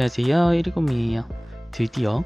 안녕하세요. 일곱이에요. 드디어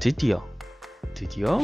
드디어 드디어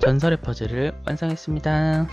전설의 퍼즐을 완성했습니다.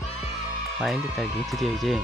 와일드 딸기 드디어 이제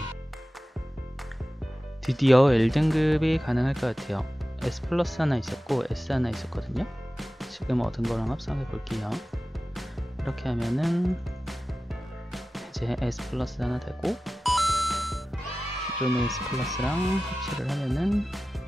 드디어 1등급이 가능할 것 같아요. S 플러스 하나 있었고 S 하나 있었거든요. 지금 얻은 거랑 합성해 볼게요. 이렇게 하면은 이제 S 플러스 하나 되고 기존의 S 플러스랑 합체를 하면은 어?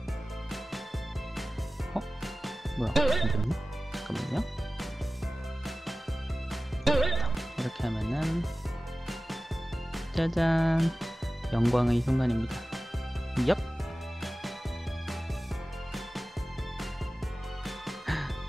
뭐야? 잠깐만요. 잠깐만요. 됐다. 이렇게 하면은 짜잔 영광의 순간입니다. 얍.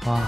와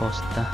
멋있다.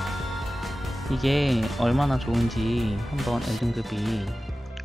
이게 얼마나 좋은지 한번 엘든급이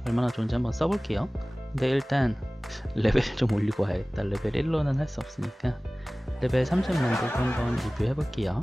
얼마나 좋은지 한번 써볼게요. 근데 일단 레벨 좀 올리고 와야겠다. 레벨 1로는 할 수 없으니까 레벨 3점 만들고 한번 리뷰해 볼게요.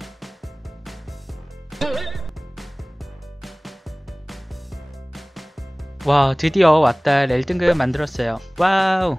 와 드디어 왔다 엘든급 만들었어요. 와우.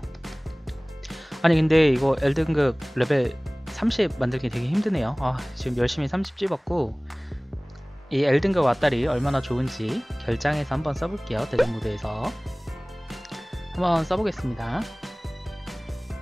아니 근데 이거 엘든급 레벨 30 만들기 되게 힘드네요. 아 지금 열심히 30 찍었고 이 엘든급 왔다리 얼마나 좋은지 결장해서 한번 써볼게요. 대전 무대에서 한번 써보겠습니다.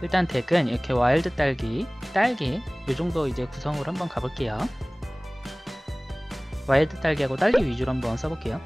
일단 덱은 이렇게 와일드 딸기, 딸기 이 정도 이제 구성으로 한번 가볼게요. 와일드 딸기하고 딸기 위주로 한번 써볼게요.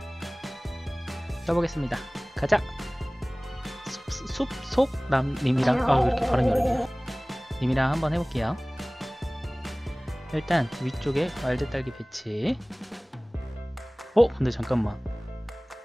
써보겠습니다. 가자. 숲속남님이랑 아 이렇게 발음이 어렵네요. 님이랑 한번 해볼게요. 일단 위쪽에 와일드 딸기 배치. 어 근데 잠깐만.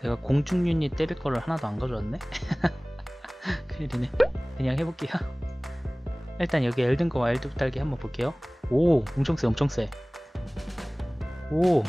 내가 공중 유닛 때릴 거를 하나도 안 가져왔네. 큰일이네. 그냥 해볼게요. 일단 여기 엘든과 와일드 딸기 한번 볼게요. 오, 엄청 세, 엄청 세. 오,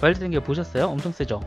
와일드 딸기 보셨어요? 엄청 세죠?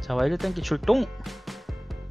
자, 와일드 딸기 출동!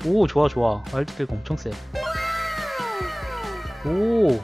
오, 좋아, 좋아. 와일드 딸기 엄청 세. 오,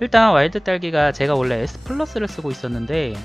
일단 와일드 딸기가 제가 원래 S 플러스를 쓰고 있었는데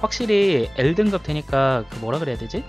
확실히 L등급 되니까 그 뭐라 그래야 되지?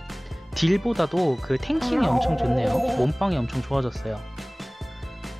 딜보다도 그 탱킹이 엄청 좋네요. 몸빵이 엄청 좋아졌어요.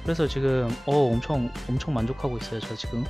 그래서 지금 어 엄청 엄청 만족하고 있어요. 저 지금.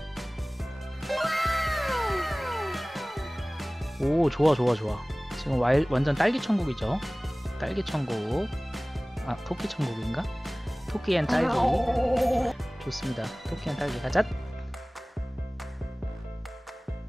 오 좋아 좋아 좋아. 지금 와일, 완전 딸기 천국이죠. 딸기 천국. 아 토끼 천국인가? 토끼 앤 딸기. 좋습니다. 토끼 앤 딸기 가자.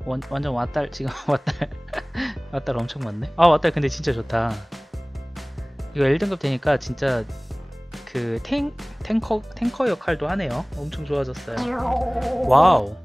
원, 완전 왔달 지금 왔달 왔달 엄청 많네. 아 왔달 근데 진짜 좋다. 이거 1등급 되니까 진짜 그 탱, 탱커, 탱커 역할도 하네요. 엄청 좋아졌어요. 와우.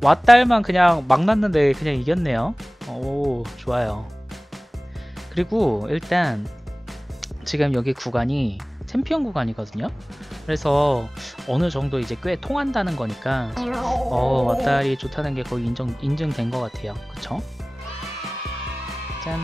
왓달만 그냥 막 났는데 그냥 이겼네요. 오, 좋아요. 그리고 일단 지금 여기 구간이 챔피언 구간이거든요. 그래서 어느 정도 이제 꽤 통한다는 거니까 어, 왓달이 좋다는 게 거의 인정, 인증된 것 같아요. 그쵸? 짠.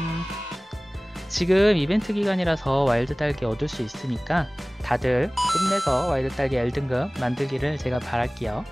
지금 이벤트 기간이라서 와일드 딸기 얻을 수 있으니까 다들 힘내서 와일드 딸기 L등급 만들기를 제가 바랄게요.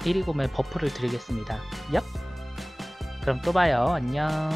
1위곰에 버프를 드리겠습니다. 얍! 그럼 또 봐요. 안녕.